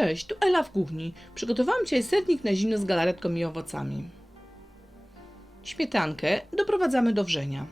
Cześć, tu Ela w kuchni. Przygotowałam dzisiaj sernik na zimno z galaretką i owocami. Śmietankę doprowadzamy do wrzenia.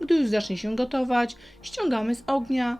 Gdy już zacznie się gotować, ściągamy z ognia,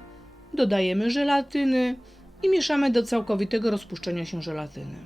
dodajemy żelatyny i mieszamy do całkowitego rozpuszczenia się żelatyny.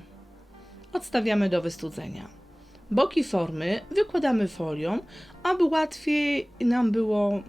Odstawiamy do wystudzenia. Boki formy wykładamy folią, aby łatwiej nam było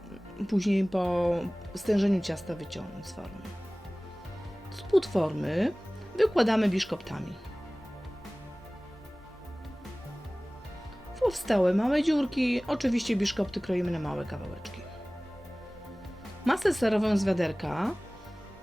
później po stężeniu ciasta wyciągnąć z formy. Spód formy wykładamy biszkoptami. Powstałe małe dziurki, oczywiście biszkopty kroimy na małe kawałeczki. Masę serową z wiaderka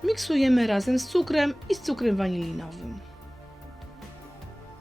miksujemy razem z cukrem i z cukrem wanilinowym.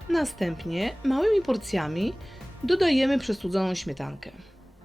Następnie małymi porcjami dodajemy przestudzoną śmietankę.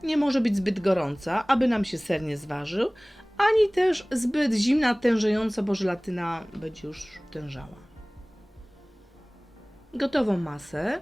Nie może być zbyt gorąca, aby nam się ser nie zważył, ani też zbyt zimna, tężejąca, bo żelatyna będzie już tężała. Gotową masę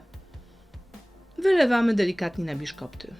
wylewamy delikatnie na biszkopty.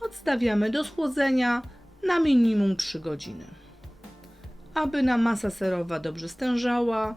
Odstawiamy do schłodzenia na minimum 3 godziny. Aby nam masa serowa dobrze stężała,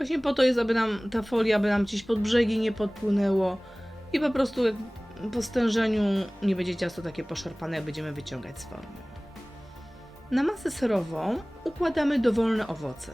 Właśnie po to jest, aby nam ta folia, aby nam gdzieś pod brzegi nie podpłynęło i po prostu jak po stężeniu nie będzie ciasto takie poszarpane, będziemy wyciągać z formy. Na masę serową układamy dowolne owoce.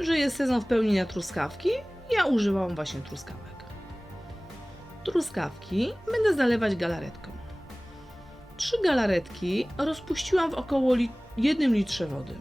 Że jest sezon w pełni na truskawki, ja używam właśnie truskawek. Truskawki będę zalewać galaretką. Trzy galaretki rozpuściłam w około li- jednym litrze wody.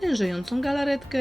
Tężejącą galaretkę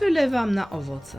wylewam na owoce.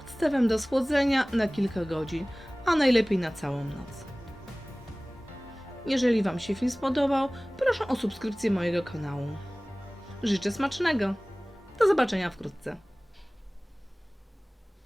Odstawiam do schłodzenia na kilka godzin, a najlepiej na całą noc. Jeżeli Wam się film spodobał, proszę o subskrypcję mojego kanału. Życzę smacznego. Do zobaczenia wkrótce.